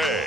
today.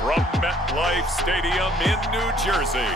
From MetLife Stadium in New Jersey.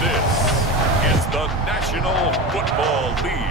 This is the National Football League.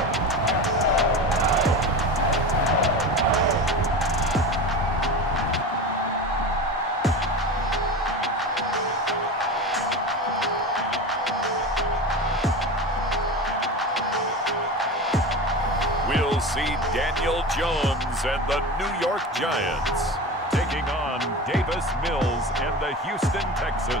And the New York Giants taking on Davis Mills and the Houston Texans.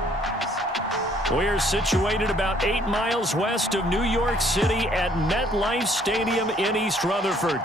We're situated about eight miles west of New York City at MetLife Stadium in East Rutherford.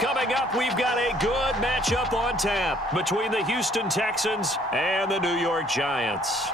Coming up, we've got a good matchup on tap between the Houston Texans and the New York Giants.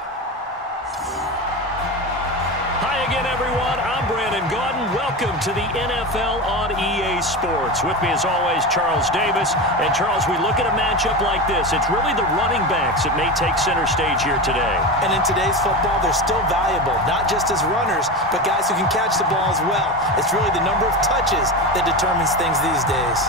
Brandon Gaudin. Welcome to the NFL on EA Sports. With me, as always, Charles Davis. And, Charles, we look at a matchup like this. It's really the running backs that may take center stage here today. And in today's football, they're still valuable, not just as runners, but guys who can catch the ball as well. It's really the number of touches that determines things these days.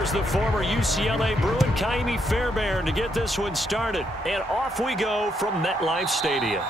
Here's the former UCLA Bruin, Kaimi Fairbairn, to get this one started. And off we go from MetLife Stadium.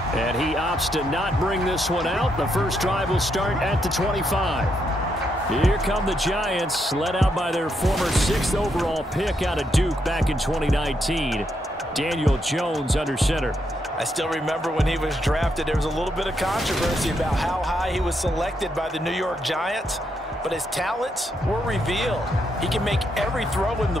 And he opts to not bring this one out. The first drive will start at the 25. Here come the Giants, led out by their former sixth overall pick out of Duke back in 2019. Daniel Jones under center. I still remember when he was drafted, there was a little bit of controversy about how high he was selected by the New York Giants, but his talents were revealed. He can make every throw in the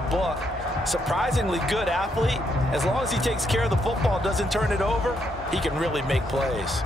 book. Surprisingly good athlete. As long as he takes care of the football, doesn't turn it over, he can really make plays.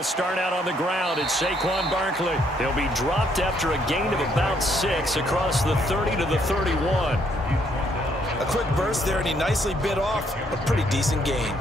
They'll start out on the ground. It's Saquon Barkley. He'll be dropped after a gain of about six across the 30 to the 31. A quick burst there, and he nicely bit off a pretty decent gain.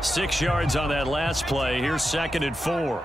Six yards on that last play. Here's second and four.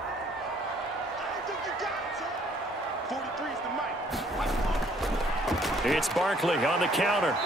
It's Barkley on the counter.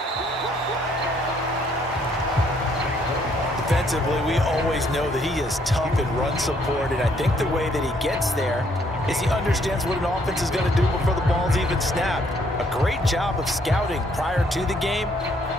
Defensively, we always know that he is tough in run support, and I think the way that he gets there is he understands what an offense is going to do before the ball's even snapped. A great job of scouting prior to the game,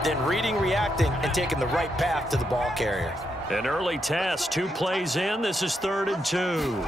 then reading, reacting, and taking the right path to the ball carrier. An early test, two plays in. This is third and two.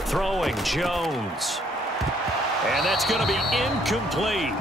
Throwing Jones. And that's going to be incomplete.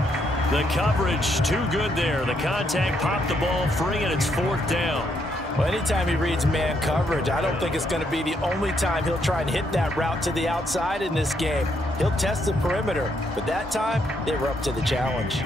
The coverage too good there. The contact popped the ball free, and it's fourth down. Well, anytime he reads man coverage, I don't think it's going to be the only time he'll try and hit that route to the outside in this game. He'll test the perimeter, but that time they were up to the challenge.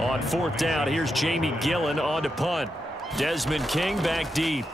On fourth down, here's Jamie Gillan on to punt. Desmond King back deep.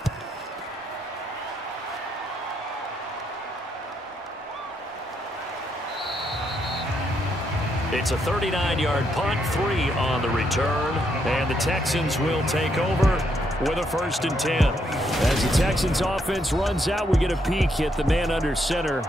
It's a 39-yard punt, three on the return, and the Texans will take over with a first and 10. As the Texans offense runs out, we get a peek at the man under center.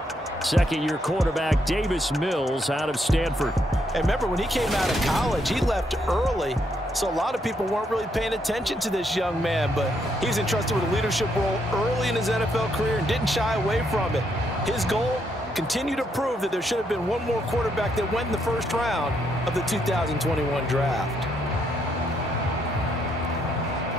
Second-year quarterback Davis Mills out of Stanford. And remember, when he came out of college, he left early, so a lot of people weren't really paying attention to this young man, but he's entrusted with a leadership role early in his NFL career and didn't shy away from it. His goal, continue to prove that there should have been one more quarterback that went in the first round of the 2021 draft.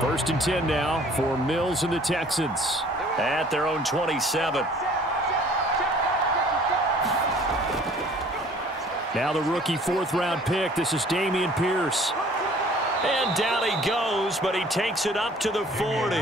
First and 10 now for Mills and the Texans at their own 27. Now the rookie fourth round pick. This is Dameon Pierce. And down he goes, but he takes it up to the 40.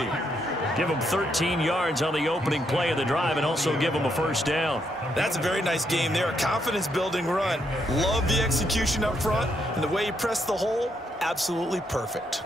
Give him 13 yards on the opening play of the drive and also give him a first down. That's a very nice game there. A confidence-building run. Love the execution up front, and the way he pressed the hole, absolutely perfect.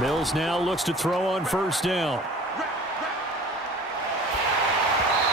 Mills now looks to throw on first down.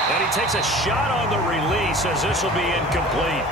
And he takes a shot on the release as this will be incomplete.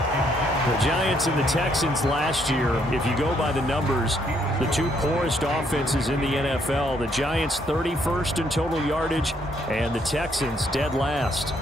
The Giants and the Texans last year, if you go by the numbers, the two poorest offenses in the NFL. The Giants 31st in total yardage and the Texans dead last.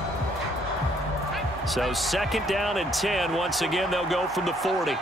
So second down and 10. Once again, they'll go from the 40.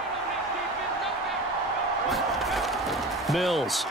Mills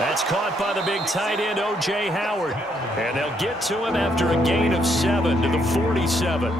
that's caught by the big tight end, O.J. Howard. And they'll get to him after a gain of seven to the 47.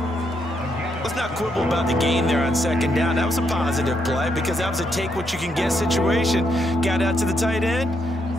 Let's not quibble about the gain there on second down. That was a positive play because that was a take-what-you-can-get situation. Got out to the tight end.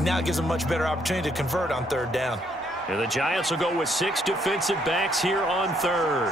Now it gives them a much better opportunity to convert on third down. And the Giants will go with six defensive backs here on third.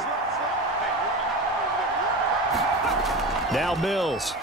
Now Mills.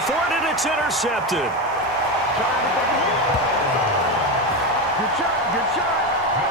A for it, and it's intercepted.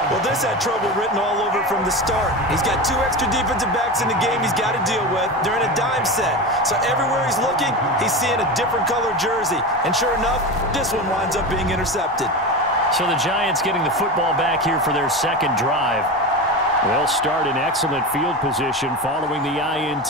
Well, this had trouble written all over from the start. He's got two extra defensive backs in the game he's got to deal with. They're in a dime set. So everywhere he's looking, he's seeing a different color jersey. And sure enough, this one winds up being intercepted. So the Giants getting the football back here for their second drive. They'll start in excellent field position following the INT.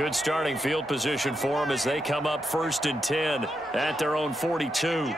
Good starting field position for them as they come up first and 10 at their own 42.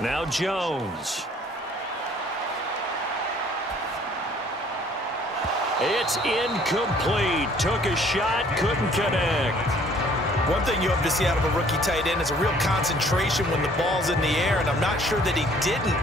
Now Jones. It's incomplete. Took a shot, couldn't connect. One thing you have to see out of a rookie tight end is a real concentration when the ball's in the air, and I'm not sure that he didn't,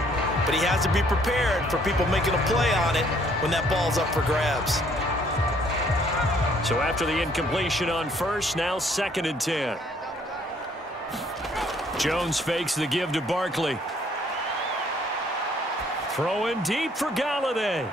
but he has to be prepared for people making a play on it when that ball's up for grabs. So after the incompletion on first, now second and 10. Jones fakes the give to Barkley. Throwing deep for Golladay.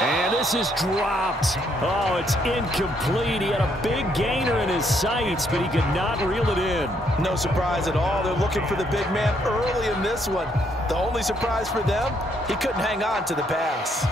And this is dropped. Oh, it's incomplete. He had a big gainer in his sights, but he could not reel it in. No surprise at all. They're looking for the big man early in this one. The only surprise for them, he couldn't hang on to the pass.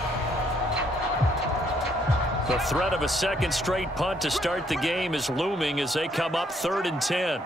The threat of a second straight punt to start the game is looming as they come up third and 10.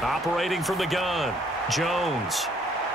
Operating from the gun, Jones.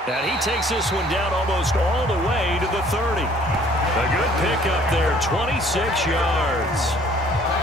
And he takes this one down almost all the way to the 30. A good pickup there, 26 yards.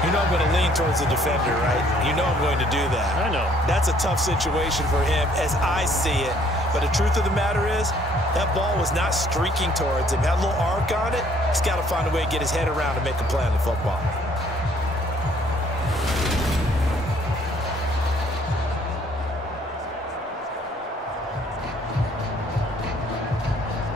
You know I'm going to lean towards the defender, right? You know I'm going to do that. I know. That's a tough situation for him as I see it. But the truth of the matter is, that ball was not streaking towards him. Had a little arc on it. He's got to find a way to get his head around and make a play on the football.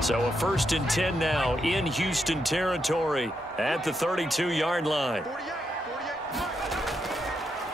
So a first and 10 now in Houston territory at the 32-yard line.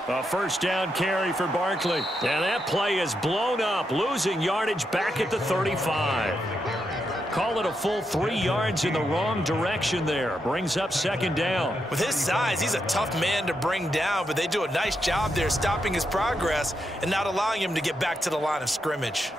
A first down carry for Barkley. And that play is blown up, losing yardage back at the 35. Call it a full three yards in the wrong direction there. Brings up second down. With his size, he's a tough man to bring down, but they do a nice job there stopping his progress and not allowing him to get back to the line of scrimmage.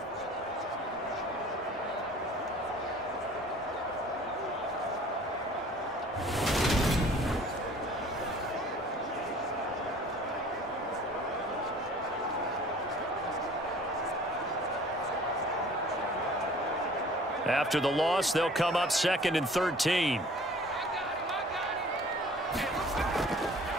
After the loss, they'll come up second and 13.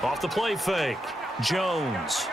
Off the play fake, Jones.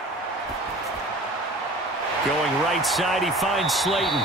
Going right side, he finds Slayton.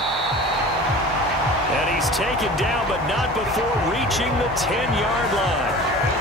And he's taken down, but not before reaching the 10-yard line.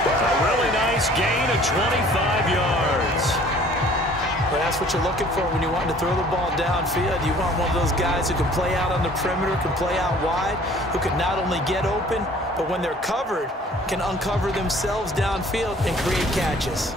A really nice gain of 25 yards. But that's what you're looking for when you want to throw the ball downfield. You want one of those guys who can play out on the perimeter, can play out wide, who can not only get open, but when they're covered, can uncover themselves downfield and create catches.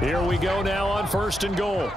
Here we go now on first and goal.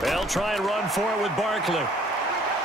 They'll try and run for it with Barkley.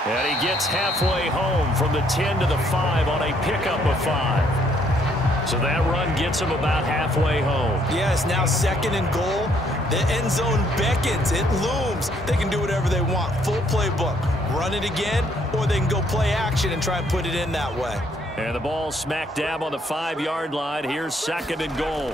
And he gets halfway home from the 10 to the 5 on a pickup of 5. So that run gets him about halfway home. Yes, now second and goal. The end zone beckons. It looms. They can do whatever they want. Full playbook. Run it again, or they can go play action and try and put it in that way. And the ball smack dab on the five-yard line. Here's second and goal.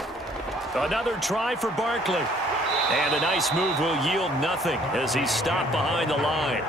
Another try for Barkley. And a nice move will yield nothing as he's stopped behind the line.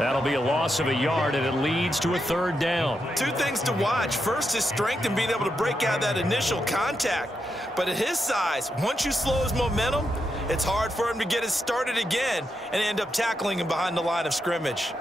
That'll be a loss of a yard, and it leads to a third down. Two things to watch. First, his strength and being able to break out that initial contact. But at his size, once you slow his momentum, it's hard for him to get it started again and end up tackling him behind the line of scrimmage.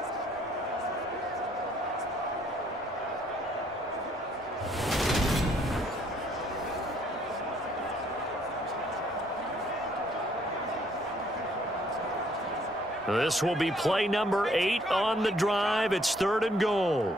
This will be play number eight on the drive. It's third and goal.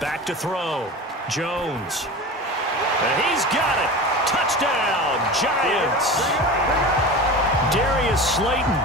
Back to throw. Jones. And he's got it. Touchdown, Giants. Darius Slayton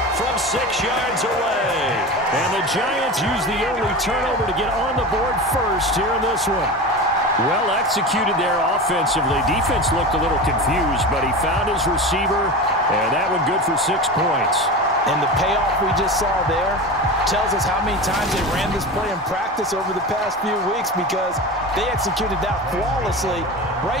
from six yards away. And the Giants use the early turnover to get on the board first here in this one. Well executed there offensively. Defense looked a little confused, but he found his receiver, and that one good for six points. And the payoff we just saw there tells us how many times they ran this play in practice over the past few weeks because they executed that flawlessly right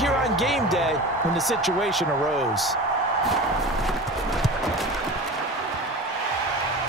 here on game day when the situation arose.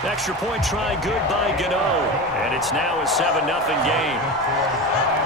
Extra point try good by Gano. And it's now a 7-0 game.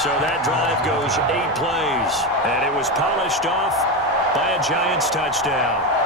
So that drive goes eight plays. And it was polished off by a Giants touchdown.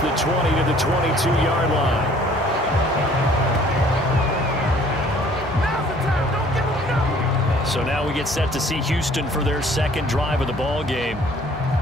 The 20 to the 22-yard line. So now we get set to see Houston for their second drive of the ball game.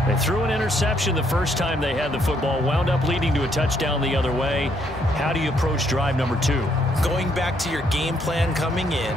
They threw an interception the first time they had the football, wound up leading to a touchdown the other way. How do you approach drive number two? Going back to your game plan coming in,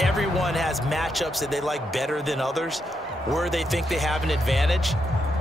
everyone has matchups that they like better than others, where they think they have an advantage.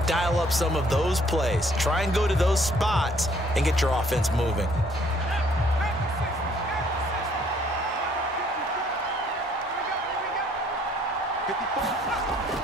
Dial up some of those plays. Try and go to those spots and get your offense moving.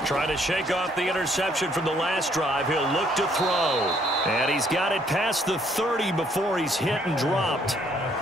Trying to shake off the interception from the last drive. He'll look to throw. And he's got it past the 30 before he's hit and dropped.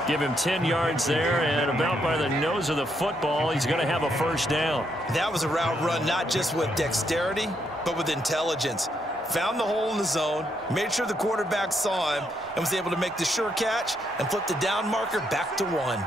Give him 10 yards there, and about by the nose of the football, he's going to have a first down. That was a route run not just with dexterity, but with intelligence. Found the hole in the zone, made sure the quarterback saw him, and was able to make the sure catch and flip the down marker back to one.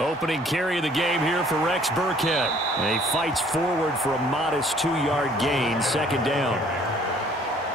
Opening carry of the game here for Rex Burkhead. And he fights forward for a modest two-yard gain, second down.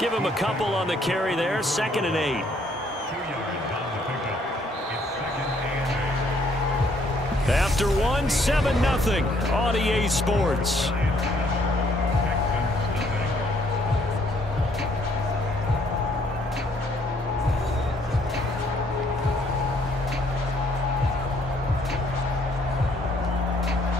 Give him a couple on the carry there, second and eight. After one, 7 nothing on Sports.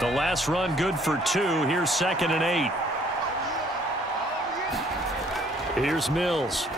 The last run good for two. Here's second and eight. Here's Mills.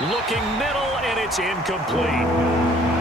Looking middle, and it's incomplete.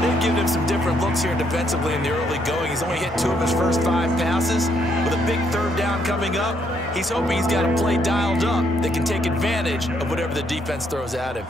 They've given him some different looks here defensively in the early going. He's only hit two of his first five passes. With a big third down coming up, he's hoping he's got a play dialed up that can take advantage of whatever the defense throws at him.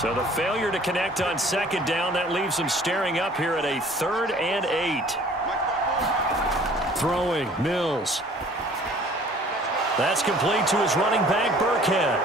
So the failure to connect on second down, that leaves him staring up here at a third and eight. Throwing, Mills. That's complete to his running back, Burkhead.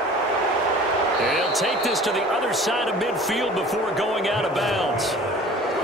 And he'll take this to the other side of midfield before going out of bounds.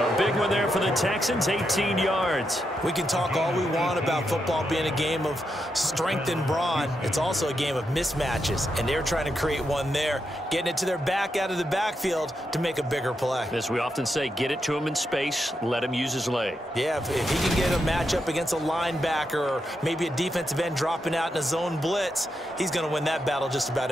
A big one there for the Texans, 18 yards. We can talk all we want about football being a game of strength and brawn. It's also a game of mismatches, and they're trying to create one there, getting it to their back out of the backfield to make a bigger play. As we often say, get it to him in space, let him use his leg. Yeah, if, if he can get a matchup against a linebacker or maybe a defensive end dropping out in a zone blitz, he's going to win that battle just about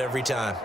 every time.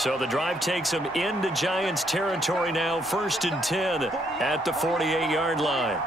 So the drive takes him into Giants territory now, first and 10 at the 48-yard line.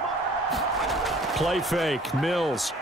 Play fake, Mills.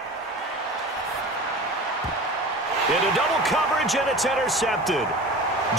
Into double coverage, and it's intercepted.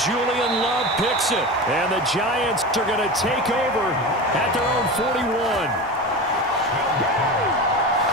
Julian Love picks it, and the Giants are going to take over at their own 41.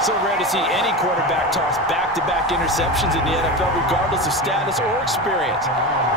So rare to see any quarterback toss back-to-back -back interceptions in the NFL, regardless of status or experience.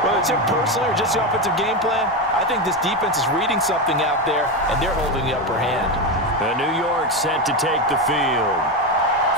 Whether it's him personally or just the offensive game plan, I think this defense is reading something out there, and they're holding the upper hand. The New York set to take the field.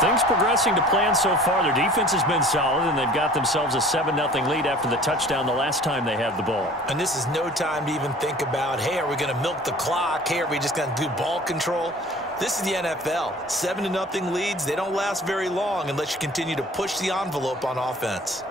Things progressing to plan so far. Their defense has been solid, and they've got themselves a 7-0 lead after the touchdown the last time they had the ball. And this is no time to even think about, hey, are we going to milk the clock? Hey, are we just going to do ball control? This is the NFL. Seven to nothing leads, they don't last very long unless you continue to push the envelope on offense.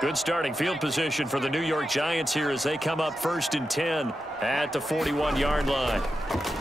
Good starting field position for the New York Giants here as they come up first and 10 at the 41-yard line.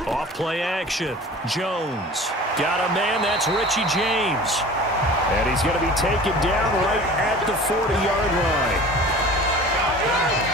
Off play action. Jones. Got a man. That's Richie James. And he's going to be taken down right at the 40-yard line.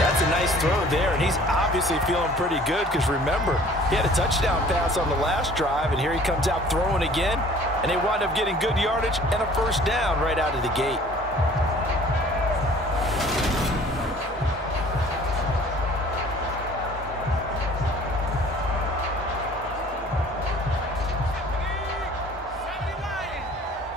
That's a nice throw there, and he's obviously feeling pretty good because remember, he had a touchdown pass on the last drive, and here he comes out throwing again, and they wind up getting good yardage and a first down right out of the gate.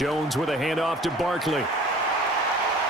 Jones with a handoff to Barkley.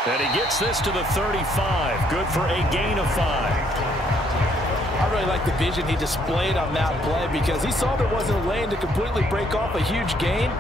And he gets this to the 35. Good for a gain of five. I really like the vision he displayed on that play because he saw there wasn't a lane to completely break off a huge gain.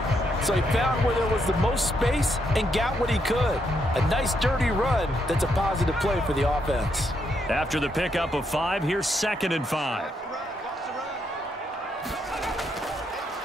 So he found where there was the most space and got what he could. A nice dirty run that's a positive play for the offense. After the pickup of five, here's second and five.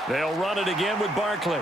They'll run it again with Barkley.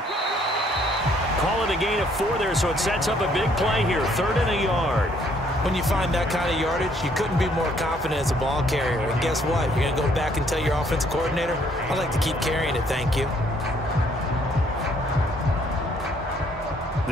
Call it a gain of four there, so it sets up a big play here. Third and a yard. When you find that kind of yardage, you couldn't be more confident as a ball carrier. And guess what? You're going to go back and tell your offensive coordinator, I'd like to keep carrying it, thank you.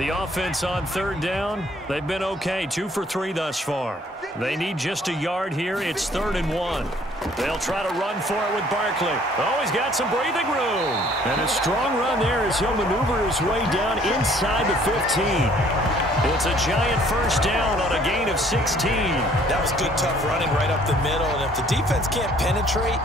The offense on third down, they've been okay. Two for three thus far. They need just a yard here. It's third and one. They'll try to run for it with Barkley. Oh, he's got some breathing room. And a strong run there as he'll maneuver his way down inside the 15. It's a giant first down on a gain of 16. That was good, tough running right up the middle. And if the defense can't penetrate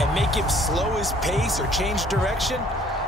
and make him slow his pace or change direction,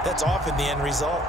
that's often the end result.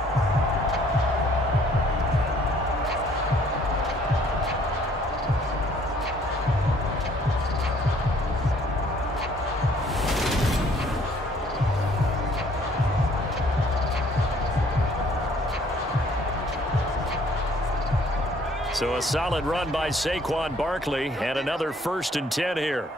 So a solid run by Saquon Barkley and another first and 10 here.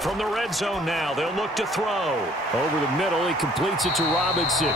From the red zone now, they'll look to throw. Over the middle, he completes it to Robinson.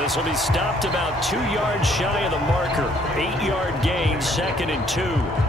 This will be stopped about two yards shy of the marker. Eight-yard gain, second and two.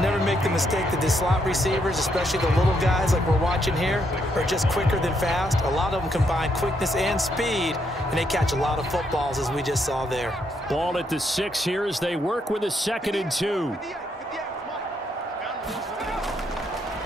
Never make the mistake that the slot receivers, especially the little guys like we're watching here, are just quicker than fast. A lot of them combine quickness and speed, and they catch a lot of footballs, as we just saw there. Ball at the six here as they work with a second and two.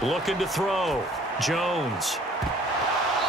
Looking to throw. Jones.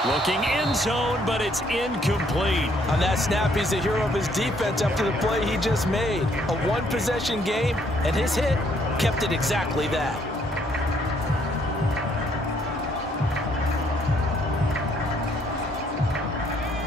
Looking in zone, but it's incomplete. On that snap, he's the hero of his defense after the play he just made. A one-possession game, and his hit kept it exactly that.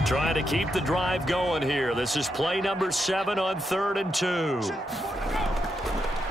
Trying to keep the drive going here. This is play number seven on third and two.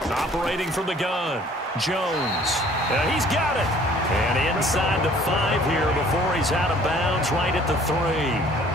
Operating from the gun. Jones. And he's got it. And inside the five here before he's out of bounds right at the three.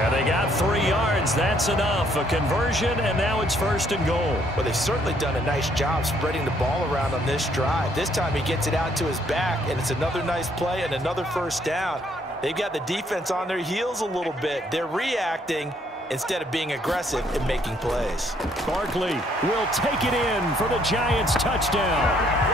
And they got three yards. That's enough. A conversion, and now it's first and goal. Well, they've certainly done a nice job spreading the ball around on this drive. This time he gets it out to his back, and it's another nice play and another first down. They've got the defense on their heels a little bit. They're reacting instead of being aggressive and making plays. Barkley will take it in for the Giants touchdown.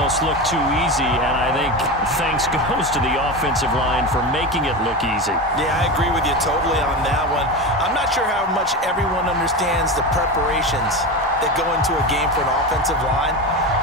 Almost too easy, and I think thanks goes to the offensive line for making it look easy. Yeah, I agree with you totally on that one. I'm not sure how much everyone understands the preparations that go into a game for an offensive line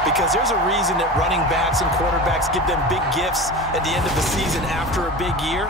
because there's a reason that running backs and quarterbacks give them big gifts at the end of the season after a big year.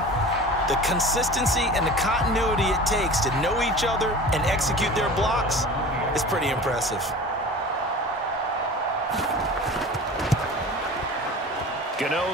The consistency and the continuity it takes to know each other and execute their blocks is pretty impressive.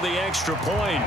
The extra point,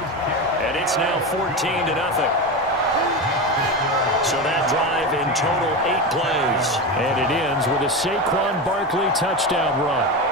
and it's now 14 to nothing. So that drive in total eight plays, and it ends with a Saquon Barkley touchdown run.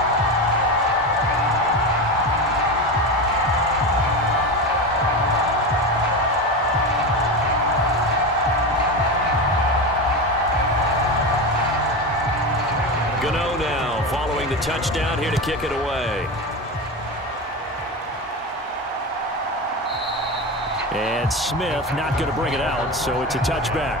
Touchback.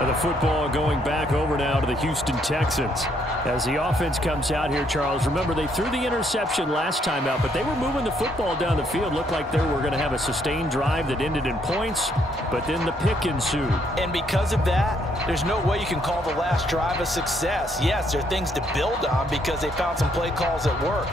And the football going back over now to the Houston Texans. As the offense comes out here, Charles, remember they threw the interception last time out, but they were moving the football down the field. Looked like they were going to have a sustained drive that ended in points, but then the pick ensued. And because of that, there's no way you can call the last drive a success. Yes, there are things to build on because they found some play calls that work.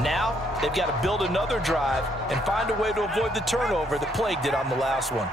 Now, they've got to build another drive and find a way to avoid the turnover that plagued it on the last one.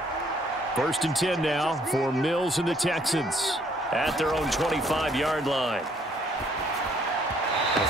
First and 10 now for Mills and the Texans at their own 25-yard line.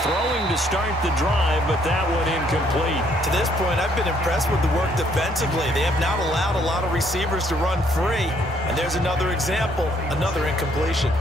Throwing to start the drive, but that one incomplete. To this point, I've been impressed with the work defensively. They have not allowed a lot of receivers to run free. And there's another example, another incompletion.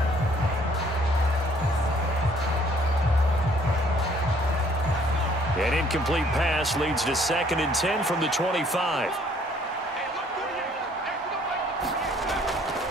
An incomplete pass leads to second and 10 from the 25.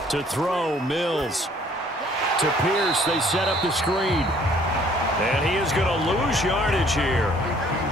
To throw, Mills. To Pierce, they set up the screen. And he is going to lose yardage here.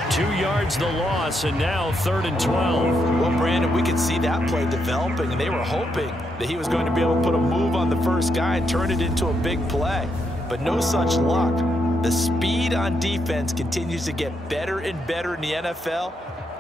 Two yards the loss, and now third and 12. Well, Brandon, we could see that play developing, and they were hoping that he was going to be able to put a move on the first guy and turn it into a big play. But no such luck. The speed on defense continues to get better and better in the NFL.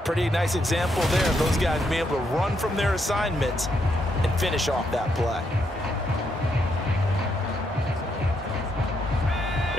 Pretty nice example there of those guys being able to run from their assignments and finish off that play.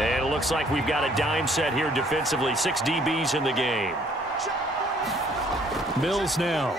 And it looks like we've got a dime set here defensively. Six DBs in the game. Mills now.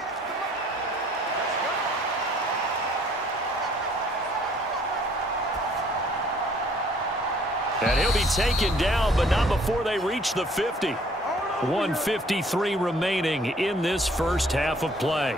And he'll be taken down, but not before they reach the 50. 153 remaining in this first half of play.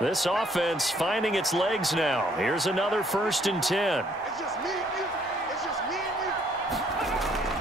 This offense finding its legs now. Here's another first and 10.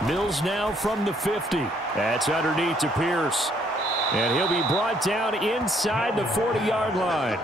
Mills now from the 50. That's underneath to Pierce. And he'll be brought down inside the 40-yard line.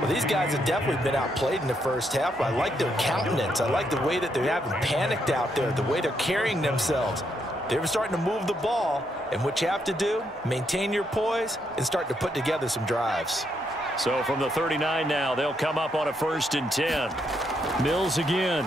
Well, these guys have definitely been outplayed in the first half. I like their countenance. I like the way that they haven't panicked out there, the way they're carrying themselves. They're starting to move the ball, and what you have to do, maintain your poise and start to put together some drives. So from the 39 now, they'll come up on a first and 10. Mills again.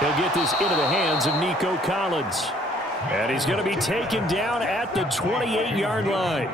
He'll get this into the hands of Nico Collins. And he's going to be taken down at the 28-yard line.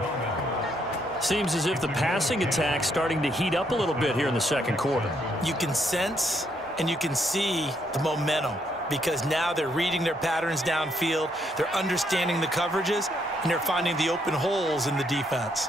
Seems as if the passing attack's starting to heat up a little bit here in the second quarter. You can sense and you can see the momentum because now they're reading their patterns downfield, they're understanding the coverages, and they're finding the open holes in the defense.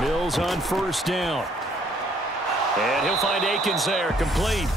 Mills on first down. And he'll find Akins there, complete.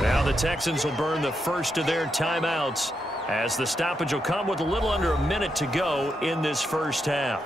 Now the Texans will burn the first of their timeouts as the stoppage will come with a little under a minute to go in this first half.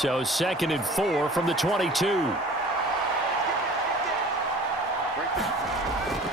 So second and four from the 22.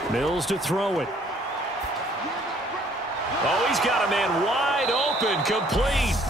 Mills to throw it. Oh, he's got a man wide open, complete.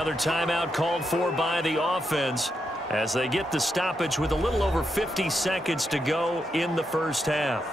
Another timeout called for by the offense as they get the stoppage with a little over 50 seconds to go in the first half.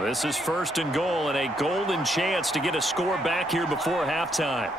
This is first and goal and a golden chance to get a score back here before halftime.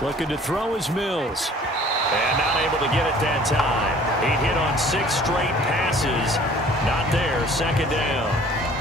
Looking to throw his Mills. And not able to get it that time. He hit on six straight passes. Not there, second down.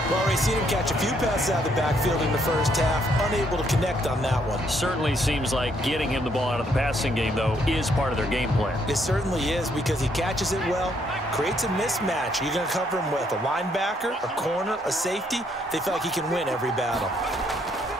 Well, already seen him catch a few passes out of the backfield in the first half, unable to connect on that one. Certainly seems like getting him the ball out of the passing game, though, is part of their game plan. It certainly is because he catches it well, creates a mismatch. You're going to cover him with a linebacker, a corner, a safety. They feel like he can win every battle.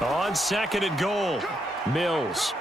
On second and goal, Mills.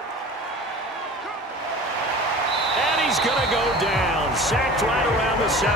And he's going to go down, sacked right around the 17.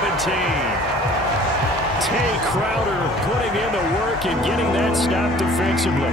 Tae Crowder putting in the work and getting that stop defensively.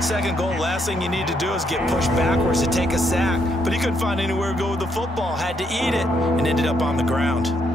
Second goal, last thing you need to do is get pushed backwards to take a sack. But he couldn't find anywhere to go with the football, had to eat it, and ended up on the ground.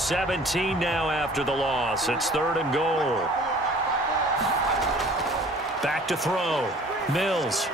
17 now after the loss. It's third and goal. Back to throw. Mills.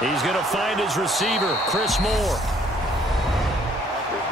He's going to find his receiver, Chris Moore.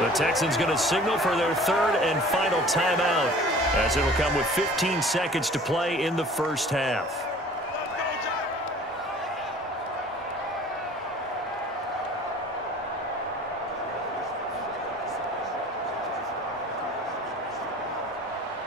The Texans going to signal for their third and final timeout as it'll come with 15 seconds to play in the first half.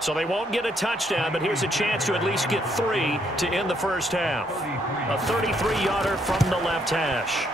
So they won't get a touchdown, but here's a chance to at least get three to end the first half. A 33-yarder from the left hash.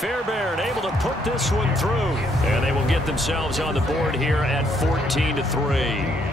Fairbairn able to put this one through. And they will get themselves on the board here at 14 to 3.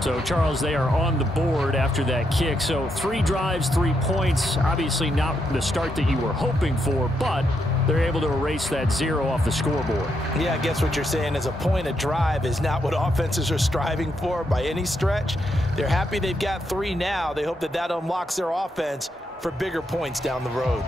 So, Charles, they are on the board after that kick. So, three drives, three points. Obviously not the start that you were hoping for, but they're able to erase that zero off the scoreboard. Yeah, I guess what you're saying is a point of drive is not what offenses are striving for by any stretch. They're happy they've got three now. They hope that that unlocks their offense for bigger points down the road.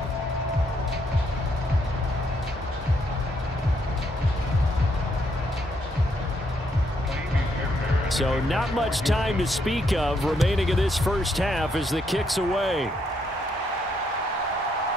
So not much time to speak of remaining in this first half as the kick's away.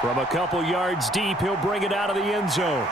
From a couple yards deep, he'll bring it out of the end zone.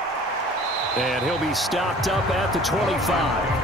And he'll be stopped up at the 25.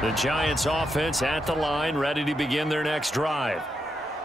The Giants offense at the line, ready to begin their next drive.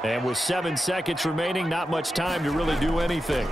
And with seven seconds remaining, not much time to really do anything.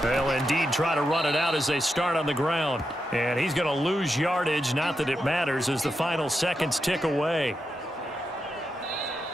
They'll indeed try to run it out as they start on the ground. And he's going to lose yardage, not that it matters, as the final seconds tick away.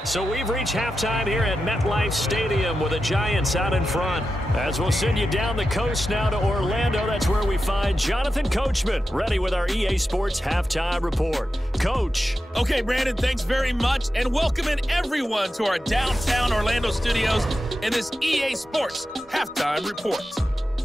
So we've reached halftime here at MetLife Stadium with the Giants out in front. As we'll send you down the coast now to Orlando, that's where we find Jonathan Coachman, ready with our EA Sports halftime report. Coach. Okay, Brandon, thanks very much, and welcoming everyone to our downtown Orlando studios in this EA Sports halftime report.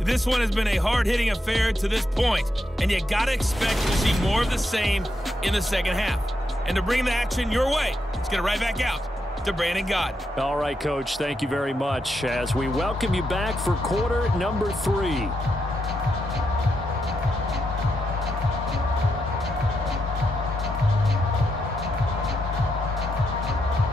This one has been a hard-hitting affair to this point, and you got to expect to see more of the same in the second half. And to bring the action your way, let's get it right back out to Brandon Gaudin. All right, Coach. Thank you very much as we welcome you back for quarter number three.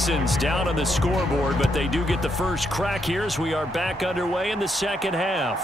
Texans down on the scoreboard, but they do get the first crack here as we are back underway in the second half.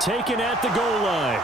Taken at the goal line.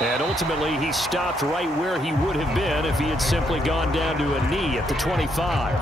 And ultimately, he stopped right where he would have been if he had simply gone down to a knee at the 25.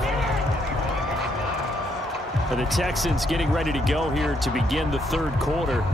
And the Texans getting ready to go here to begin the third quarter.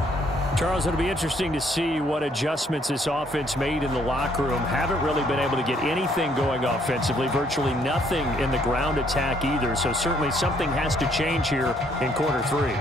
Charles, it'll be interesting to see what adjustments this offense made in the locker room. Haven't really been able to get anything going offensively, virtually nothing in the ground attack either. So certainly something has to change here in quarter three.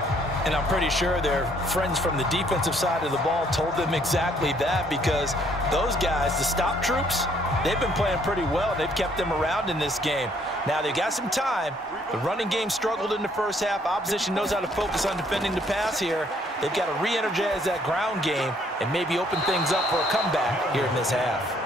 And I'm pretty sure their friends from the defensive side of the ball told them exactly that because those guys, the stop troops, they've been playing pretty well. They've kept them around in this game. Now, they've got some time. The running game struggled in the first half. Opposition knows how to focus on defending the pass here. They've got to re-energize that ground game and maybe open things up for a comeback here in this half.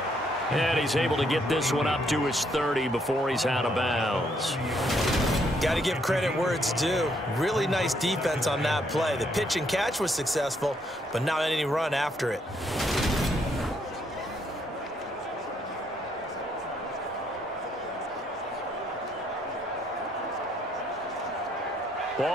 And he's able to get this one up to his 30 before he's out of bounds. Got to give credit where it's due. Really nice defense on that play. The pitch and catch was successful, but not any run after it.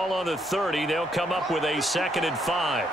Ball on the 30. They'll come up with a second and five.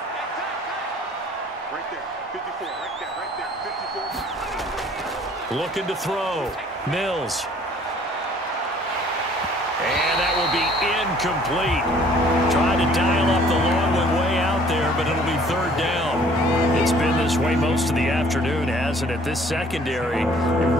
Right there. 54. Right there. Right there. 54. Looking to throw. Mills. And that will be incomplete. Trying to dial up the long one way out there, but it'll be third down. It's been this way most of the afternoon, hasn't it? This secondary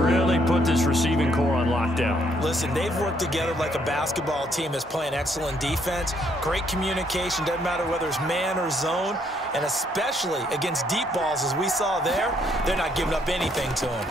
really put this receiving corps on lockdown. Listen, they've worked together like a basketball team is playing excellent defense. Great communication, doesn't matter whether it's man or zone, and especially against deep balls as we saw there, they're not giving up anything to them.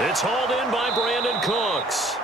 It's hauled in by Brandin Cooks.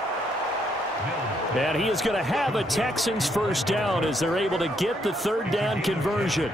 And he is going to have a Texans first down as they're able to get the third down conversion.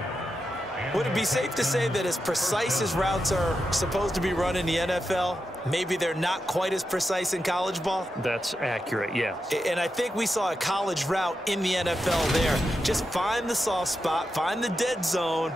Would it be safe to say that as precise as routes are supposed to be run in the NFL, maybe they're not quite as precise in college ball? That's accurate, yeah. And I think we saw a college route in the NFL there. Just find the soft spot, find the dead zone,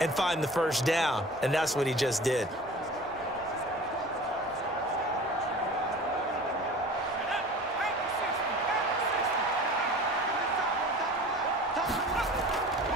and find the first down. And that's what he just did.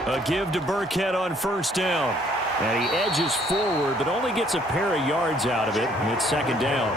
A give to Burkhead on first down. And he edges forward, but only gets a pair of yards out of it. And it's second down.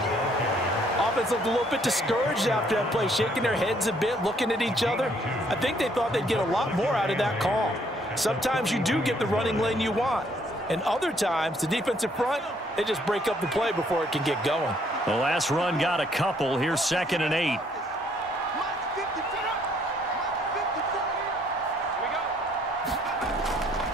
Offense looked a little bit discouraged after that play, shaking their heads a bit, looking at each other. I think they thought they'd get a lot more out of that call. Sometimes you do get the running lane you want. And other times, the defensive front, they just break up the play before it can get going. The last run got a couple. Here's second and eight.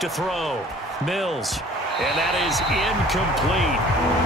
To throw. Mills. And that is incomplete.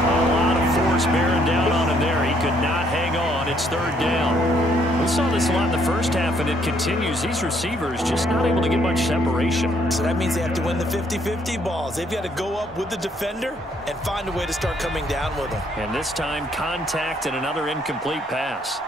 A lot of force bearing down on him there. He could not hang on. It's third down. We saw this a lot in the first half, and it continues. These receivers just not able to get much separation. So that means they have to win the 50-50 balls. They've got to go up with the defender and find a way to start coming down with them. And this time, contact and another incomplete pass.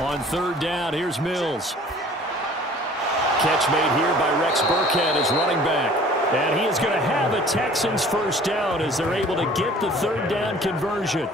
On third down, here's Mills. Catch made here by Rex Burkhead as running back. And he is going to have a Texans first down as they're able to get the third down conversion.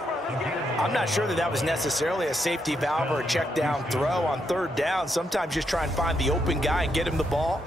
I'm not sure that that was necessarily a safety valve or a check down throw on third down. Sometimes just try and find the open guy and get him the ball.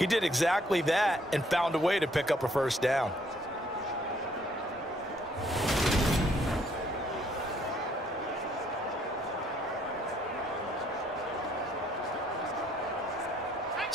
He did exactly that and found a way to pick up a first down.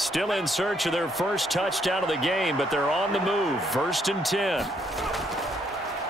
Still in search of their first touchdown of the game, but they're on the move. First and 10.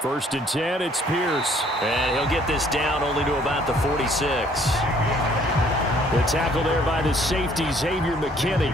First and 10, it's Pierce. And he'll get this down only to about the 46. The tackle there by the safety, Xavier McKinney.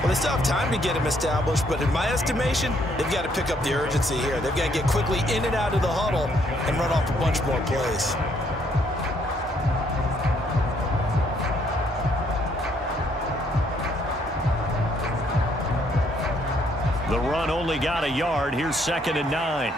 Well, they still have time to get him established, but in my estimation, they've got to pick up the urgency here. They've got to get quickly in and out of the huddle and run off a bunch more plays. The run only got a yard. Here's second and nine.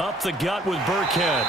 Up the gut with Burkhead.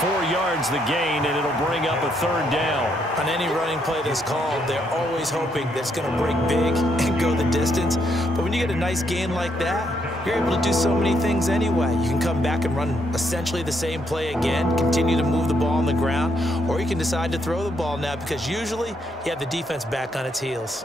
Four yards the gain, and it'll bring up a third down. On any running play that's called, they're always hoping that it's going to break big and go the distance. But when you get a nice gain like that, you're able to do so many things anyway. You can come back and run essentially the same play again, continue to move the ball on the ground, or you can decide to throw the ball now because usually you have the defense back on its heels.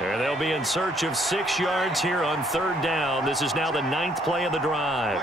There they'll be in search of six yards here on third down. This is now the ninth play of the drive.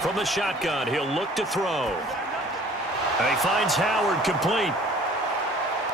From the shotgun, he'll look to throw. And he finds Howard complete.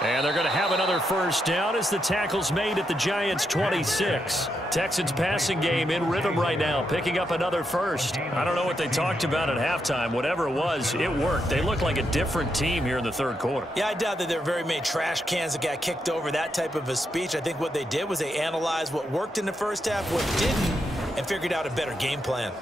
And they're going to have another first down as the tackle's made at the Giants' 26. Texans passing game in rhythm right now, picking up another first. I don't know what they talked about at halftime. Whatever it was, it worked. They look like a different team here in the third quarter. Yeah, I doubt that there are very many trash cans that got kicked over that type of a speech. I think what they did was they analyzed what worked in the first half, what didn't, and figured out a better game plan.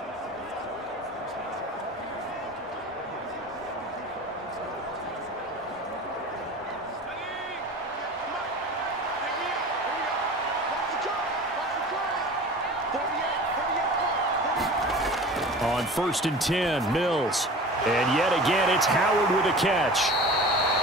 First and 10, Mills. And yet again, it's Howard with a catch.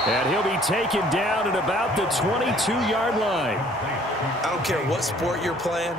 And he'll be taken down at about the 22-yard line. I don't care what sport you're playing.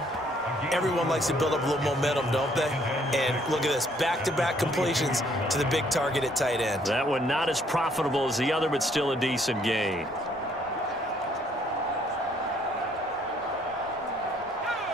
Everyone likes to build up a little momentum, don't they? And look at this, back-to-back -back completions to the big target at tight end. That one not as profitable as the other, but still a decent gain.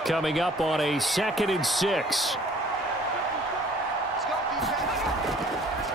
Coming up on a second and six.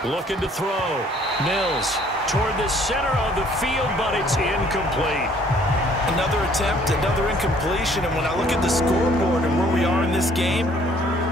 Looking to throw. Mills toward the center of the field, but it's incomplete. Another attempt, another incompletion, and when I look at the scoreboard and where we are in this game,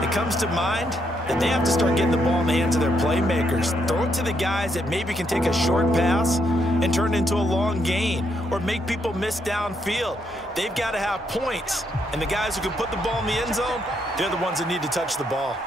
it comes to mind that they have to start getting the ball in the hands of their playmakers. Throw it to the guys that maybe can take a short pass and turn it into a long gain or make people miss downfield. They've got to have points, and the guys who can put the ball in the end zone, they're the ones that need to touch the ball.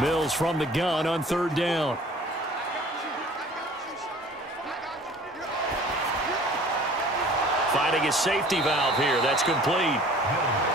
Mills from the gun on third down. Finding a safety valve here. That's complete.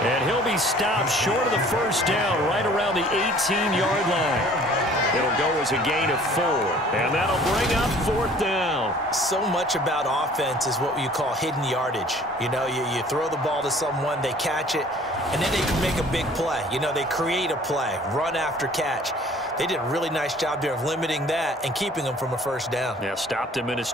And he'll be stopped short of the first down right around the 18-yard line. It'll go as a gain of four. And that'll bring up fourth down. So much about offense is what you call hidden yardage. You know, you, you throw the ball to someone, they catch it, and then they can make a big play. You know, they create a play, run after catch. They did a really nice job there of limiting that and keeping him from a first down. Yeah, stopped him in his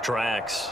tracks.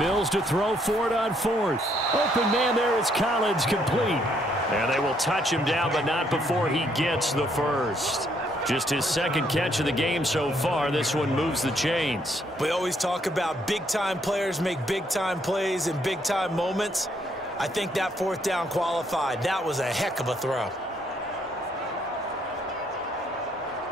Mills to throw forward on fourth. Open man there is Collins complete. And they will touch him down, but not before he gets the first. Just his second catch of the game so far. This one moves the chains. We always talk about big-time players make big-time plays in big-time moments. I think that fourth down qualified. That was a heck of a throw.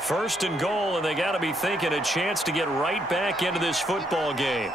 First and goal, and they got to be thinking a chance to get right back into this football game.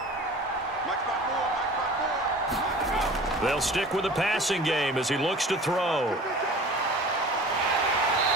They'll stick with the passing game as he looks to throw.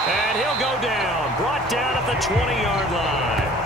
And he'll go down. Brought down at the 20-yard line.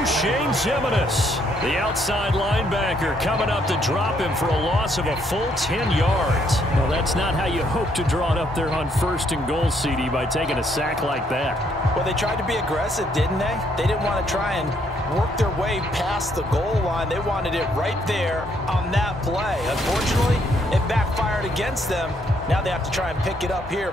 Oshane Ximines, the outside linebacker, coming up to drop him for a loss of a full 10 yards. Well, that's not how you hope to draw it up there on first and goal, CD, by taking a sack like that. Well, they tried to be aggressive, didn't they? They didn't want to try and work their way past the goal line. They wanted it right there on that play. Unfortunately, it backfired against them. Now they have to try and pick it up here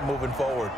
moving forward.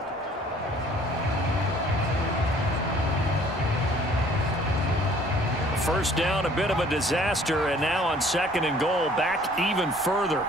First down, a bit of a disaster, and now on second and goal, back even further.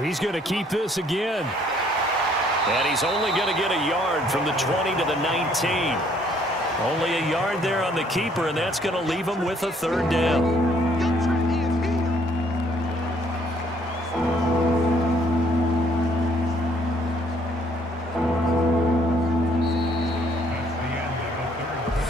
He's going to keep this again. And he's only going to get a yard from the 20 to the 19. Only a yard there on the keeper, and that's going to leave him with a third down.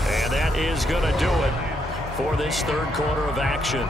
And that is going to do it for this third quarter of action.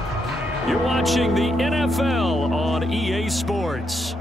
You're watching the NFL on EA Sports.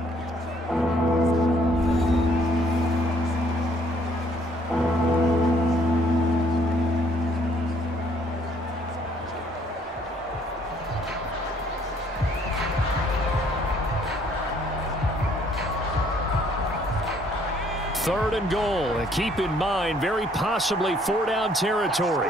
Goal, and keep in mind, very possibly four-down territory.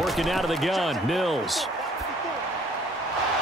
Working out of the gun, Mills.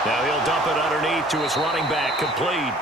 Now he'll dump it underneath to his running back, complete.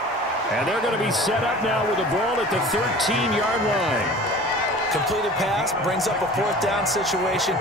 And they're going to be set up now with the ball at the 13-yard line. Completed pass brings up a fourth down situation.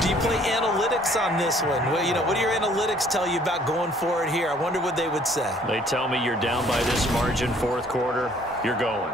Do you play analytics on this one? Well, you know, what do your analytics tell you about going for it here? I wonder what they would say. They tell me you're down by this margin fourth quarter, you're going.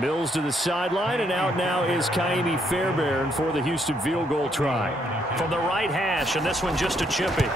Mills to the sideline, and out now is Ka'imi Fairbairn for the Houston field goal try. From the right hash, and this one just a chippy.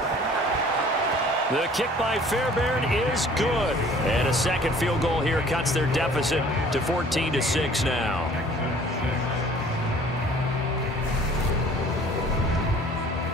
The kick by Fairbairn is good. And a second field goal here cuts their deficit to 14 to 6 now.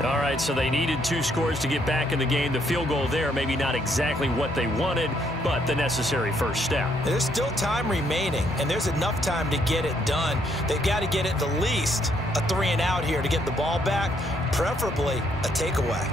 All right, so they needed two scores to get back in the game. The field goal there, maybe not exactly what they wanted, but the necessary first step. There's still time remaining, and there's enough time to get it done. They've got to get it the least a three and out here to get the ball back, preferably a takeaway.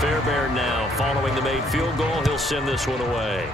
Fairbairn now following the made field goal. He'll send this one away.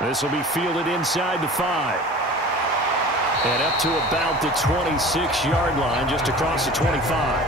This will be fielded inside the five. And up to about the 26-yard line, just across the 25.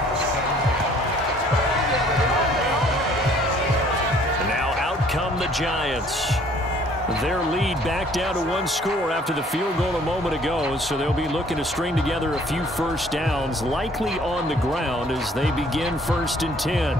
And now out come the Giants. Their lead back down to one score after the field goal a moment ago, so they'll be looking to string together a few first downs, likely on the ground as they begin first and 10.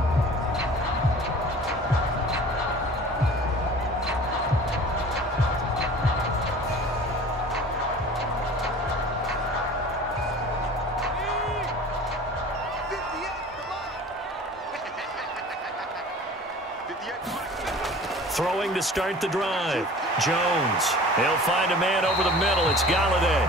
Start the drive. Jones. He'll find a man over the middle. It's Golladay.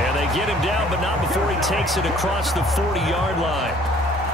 And they get him down, but not before he takes it across the 40-yard line.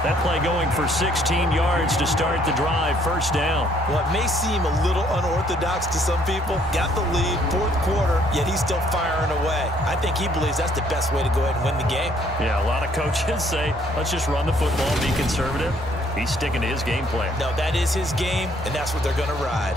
That play going for 16 yards to start the drive. First down. Well, it may seem a little unorthodox to some people. Got the lead, fourth quarter, yet he's still firing away. I think he believes that's the best way to go ahead and win the game. Yeah, a lot of coaches say, let's just run the football, be conservative. He's sticking to his game plan. No, that is his game, and that's what they're going to ride.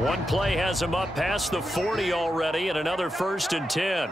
One play has him up past the 40 already and another first and 10.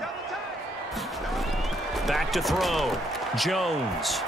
Back to throw. Jones.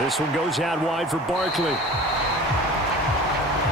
This one goes out wide for Barkley.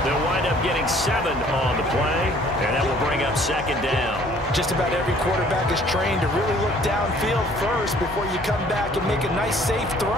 They'll wind up getting seven on the play, and that will bring up second down. Just about every quarterback is trained to really look downfield first before you come back and make a nice safe throw.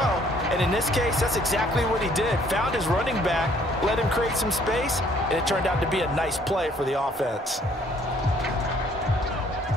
And in this case, that's exactly what he did. Found his running back, let him create some space, and it turned out to be a nice play for the offense.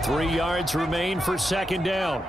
Three yards remain for second down.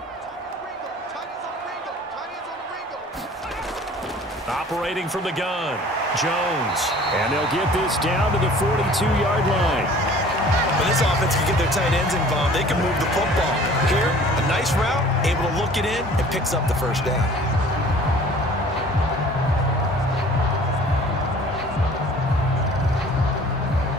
Operating from the gun, Jones. And they'll get this down to the 42-yard line. When this offense can get their tight ends involved, they can move the football. Here, a nice route, able to look it in, and picks up the first down.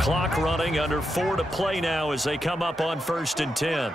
Clock running under four to play now as they come up on first and 10.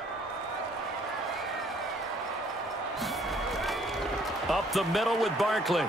Up the middle with Barkley.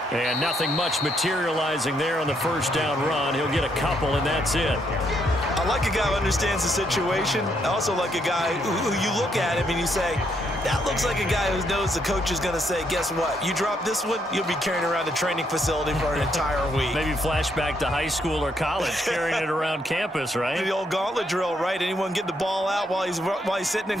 And nothing much materializing there on the first down run. He'll get a couple, and that's it. I like a guy who understands the situation. I also like a guy who, who you look at him and you say, that looks like a guy who knows the coach is going to say, guess what? You drop this one, you'll be carrying around the training facility for an entire week. Maybe flashback to high school or college, carrying it around campus, right? The old gauntlet drill, right? Anyone get the ball out while he's while he's sitting in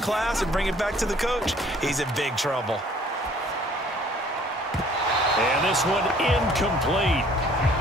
class and bring it back to the coach, he's in big trouble. And this one incomplete.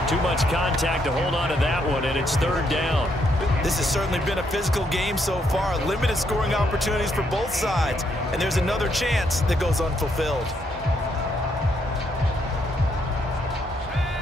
Too much contact to hold on to that one, and it's third down. This has certainly been a physical game so far. Limited scoring opportunities for both sides. And there's another chance that goes unfulfilled.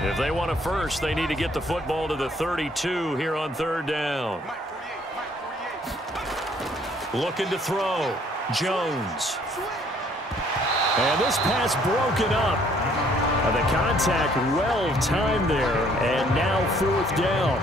If they want a first, they need to get the football to the 32 here on third down. Looking to throw. Jones. And this pass broken up. And the contact well timed there. And now fourth down.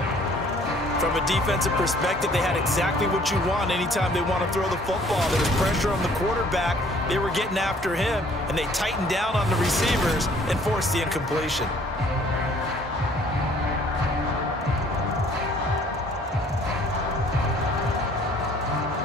From a defensive perspective, they had exactly what you want anytime they want to throw the football. There was pressure on the quarterback. They were getting after him, and they tightened down on the receivers and forced the incompletion.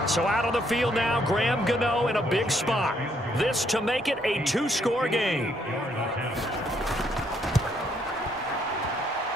So out on the field now, Graham Gano in a big spot. This to make it a two-score game.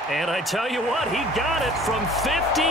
And I tell you what, he got it from 58.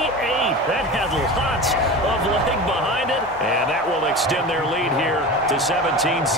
That had lots of leg behind it. And that will extend their lead here to 17-6.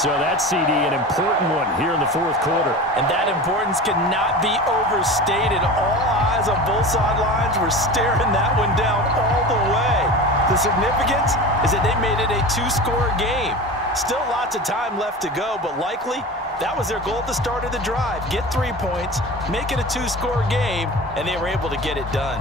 So that CD, an important one here in the fourth quarter. And that importance cannot be overstated. All eyes on both sidelines were staring that one down all the way. The significance is that they made it a two-score game. Still lots of time left to go, but likely that was their goal at the start of the drive. Get three points, make it a two-score game, and they were able to get it done.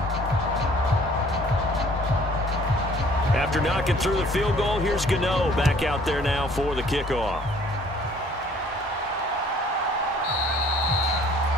After knocking through the field goal, here's Gano back out there now for the kickoff.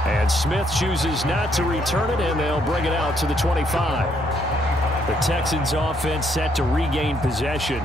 And Smith chooses not to return it, and they'll bring it out to the 25. The Texans offense set to regain possession.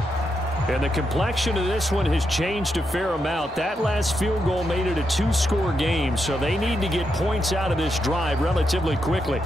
And the complexion of this one has changed a fair amount. That last field goal made it a two-score game, so they need to get points out of this drive relatively quickly.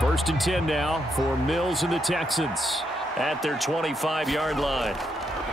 First and 10 now for Mills and the Texans at their 25-yard line.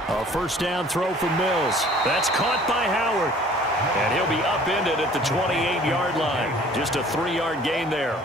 A first down throw for Mills. That's caught by Howard. And he'll be upended at the 28-yard line. Just a three-yard gain there.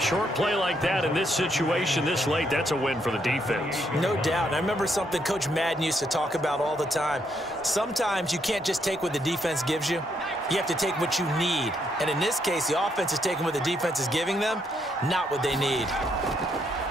Short play like that in this situation this late, that's a win for the defense. No doubt. I remember something Coach Madden used to talk about all the time. Sometimes you can't just take what the defense gives you. You have to take what you need. And in this case, the offense is taking what the defense is giving them, not what they need.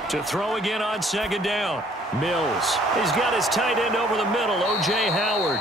To throw again on second down. Mills. He's got his tight end over the middle, O.J. Howard.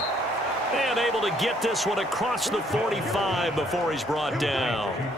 And able to get this one across the 45 before he's brought down.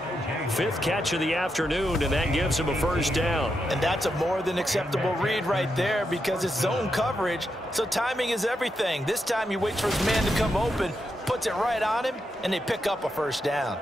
Fifth catch of the afternoon, and that gives him a first down. And that's a more than acceptable read right there because it's zone coverage, so timing is everything. This time he waits for his man to come open, puts it right on him, and they pick up a first down.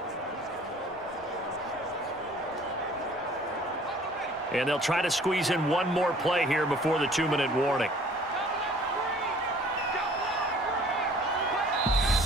And they'll try to squeeze in one more play here before the two-minute warning.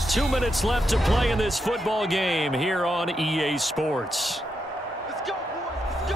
Two minutes left to play in this football game here on EA Sports.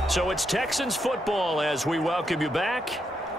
So it's Texans football as we welcome you back.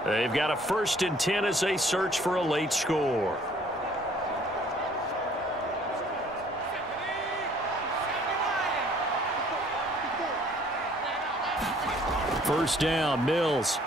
They've got a first and 10 as they search for a late score. First down, Mills.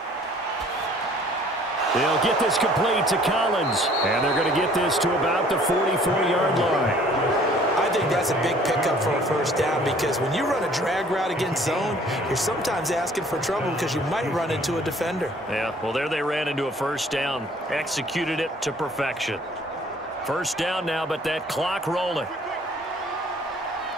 They'll get this complete to Collins, and they're going to get this to about the 44-yard line. I think that's a big pickup for a first down because when you run a drag route against zone, you're sometimes asking for trouble because you might run into a defender. Yeah, well, there they ran into a first down. Executed it to perfection. First down now, but that clock rolling.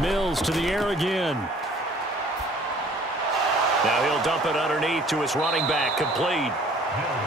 Mills to the air again. Now he'll dump it underneath to his running back, complete.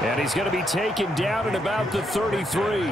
And he's going to be taken down at about the 33.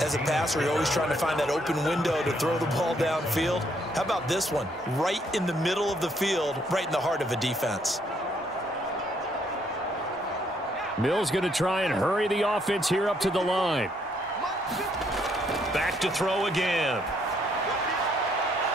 As a passer, you're always trying to find that open window to throw the ball downfield. How about this one? Right in the middle of the field, right in the heart of a defense. Mills going to try and hurry the offense here up to the line. Back to throw again.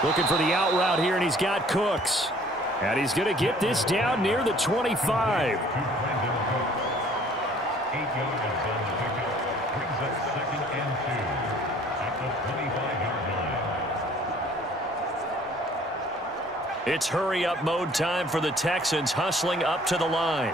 Looking for the out route here, and he's got Cooks. And he's going to get this down near the 25. It's hurry-up mode time for the Texans, hustling up to the line.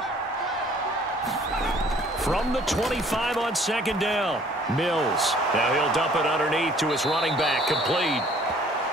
From the 25 on second down, Mills. Now he'll dump it underneath to his running back, complete.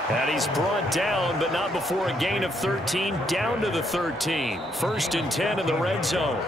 And he's brought down, but not before a gain of 13, down to the 13. First and 10 in the red zone.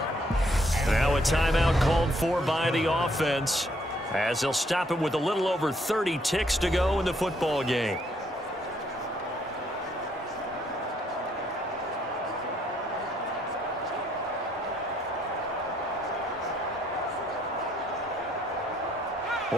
Now a timeout called for by the offense as they'll stop it with a little over 30 ticks to go in the football game.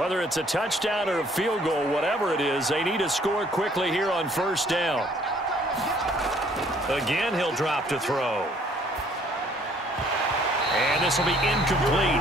Whether it's a touchdown or a field goal, whatever it is, they need to score quickly here on first down. Again, he'll drop to throw. And this will be incomplete.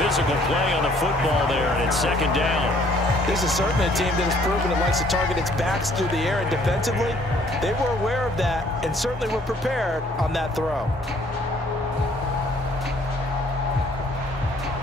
Physical play on the football there, and it's second down. This is certainly a team that has proven it likes to target its backs through the air and defensively. They were aware of that and certainly were prepared on that throw.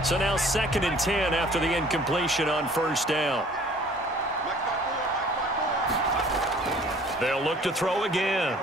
So now second and 10 after the incompletion on first down. They'll look to throw again.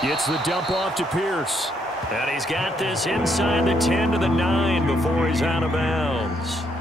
Gets the dump off to Pierce. And he's got this inside the 10 to the 9 before he's out of bounds.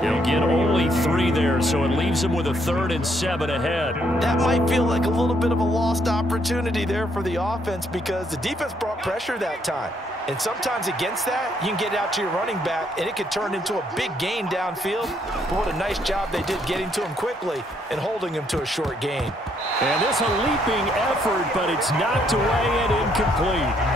He'll get only three there, so it leaves him with a third and seven ahead. That might feel like a little bit of a lost opportunity there for the offense because the defense brought pressure that time. And sometimes against that, you can get out to your running back, and it could turn into a big gain downfield. But what a nice job they did getting to him quickly and holding him to a short gain. And this a leaping effort, but it's knocked away and incomplete.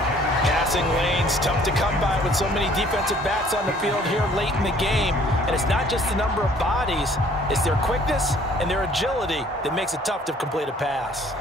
Passing lanes tough to come by with so many defensive backs on the field here late in the game. And it's not just the number of bodies, it's their quickness and their agility that makes it tough to complete a pass.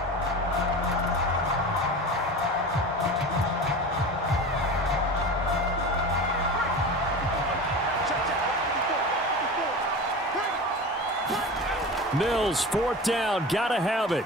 Mills, fourth down, gotta have it.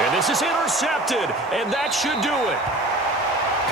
And this is intercepted, and that should do it.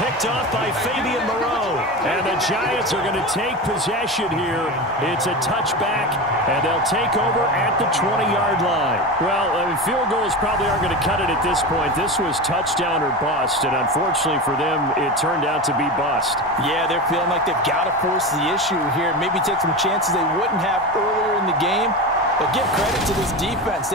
Picked off by Fabian Moreau. And the Giants are going to take possession here. It's a touchback, and they'll take over at the 20-yard line. Well, I mean, field goals probably aren't going to cut it at this point. This was touchdown or bust, and unfortunately for them, it turned out to be bust. Yeah, they're feeling like they've got to force the issue here. Maybe take some chances they wouldn't have earlier in the game. But give credit to this defense.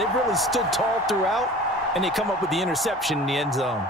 They've really stood tall throughout and they come up with the interception in the end zone.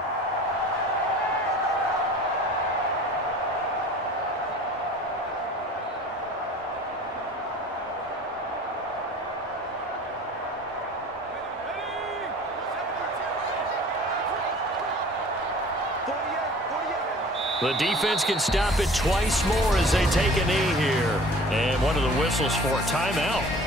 The defense can stop it twice more as they take a knee here. And one of the whistles for a timeout.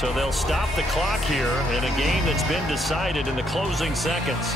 So they'll stop the clock here in a game that's been decided in the closing seconds.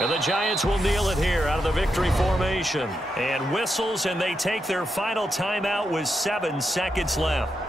And the Giants will kneel it here out of the victory formation. And whistles, and they take their final timeout with seven seconds left.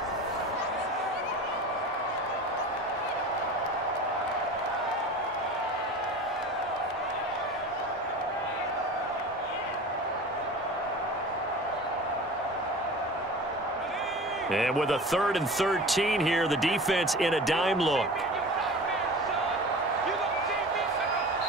And with a third and 13 here, the defense in a dime look.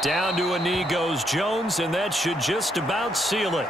Down to a knee goes Jones, and that should just about seal it.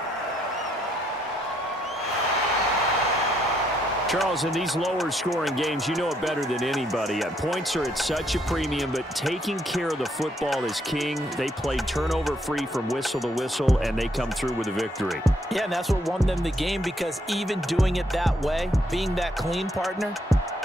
Charles, in these lower scoring games, you know it better than anybody. Points are at such a premium, but taking care of the football is king. They played turnover free from whistle to whistle, and they come through with a victory. Yeah, and that's what won them the game because even doing it that way, being that clean partner,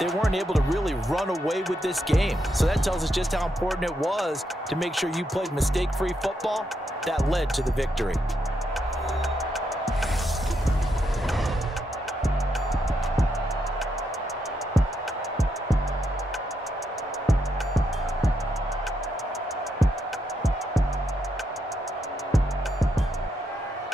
they weren't able to really run away with this game. So that tells us just how important it was to make sure you played mistake-free football. That led to the victory.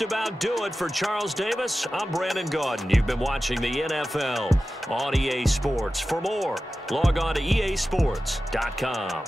Just about do it for Charles Davis. I'm Brandon Gaudin. You've been watching the NFL on EA Sports. For more, log on to easports.com.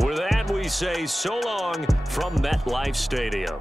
With that, we say so long from MetLife Stadium.